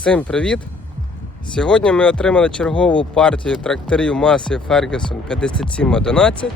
Всім привіт! Сьогодні ми отримали чергову партію тракторів Massey Ferguson 5711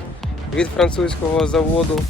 від французького заводу.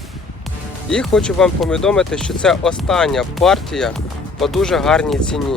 І хочу вам повідомити, що це остання партія по дуже гарній ціні.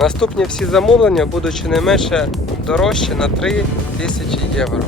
Наступні всі замовлення будуть щонайменше дорожче на 3 тисячі євро.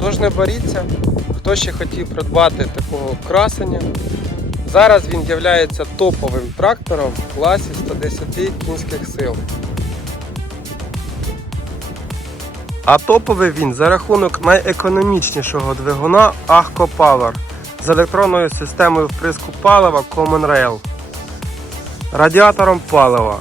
Тож не боріться, хто ще хотів придбати такого красення. Зараз він є топовим трактором в класі 110 кінських сил. А топовий він за рахунок найекономічнішого двигуна Ahco Power з електронною системою вприску палива Common Rail, радіатором палива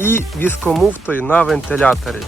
і віскомуфтою на вентиляторі.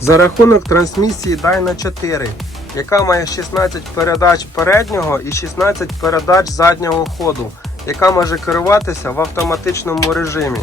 За рахунок трансмісії Dyna 4, яка має 16 передач переднього і 16 передач заднього ходу, яка може керуватися в автоматичному режимі.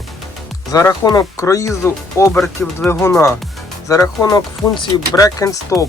За рахунок круїзу обертів двигуна, за рахунок функції Break and Stop,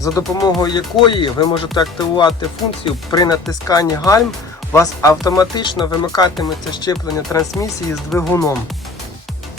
за допомогою якої ви можете активувати функцію при натисканні гальм, у вас автоматично вимикатиметься щеплення трансмісії з двигуном.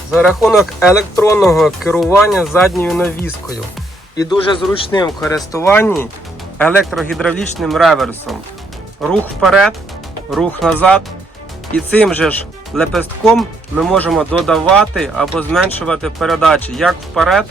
За рахунок електронного керування задньою навіскою і дуже зручним в користуванні електрогідравлічним реверсом. Рух вперед, рух назад. І цим же ж лепестком ми можемо додавати або зменшувати передачі як вперед,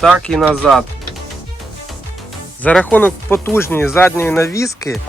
так і назад. За рахунок потужної задньої навіски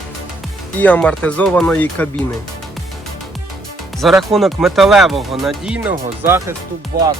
і амортизованої кабіни за рахунок металевого надійного захисту баку.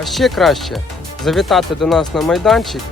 А ще краще завітати до нас на майданчик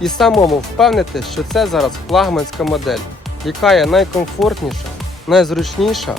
і самому впевнити, що це зараз флагманська модель, яка є найкомфортніша, найзручніша,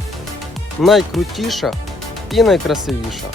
найкрутіша і найкрасивіша.